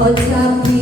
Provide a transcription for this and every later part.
What's up?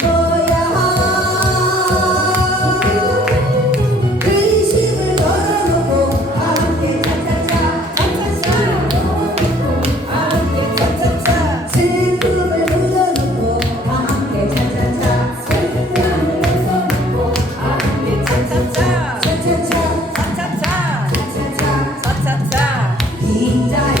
你在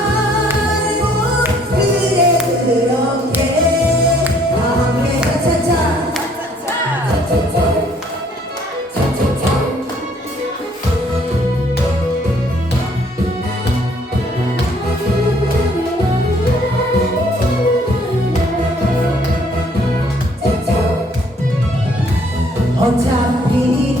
어차피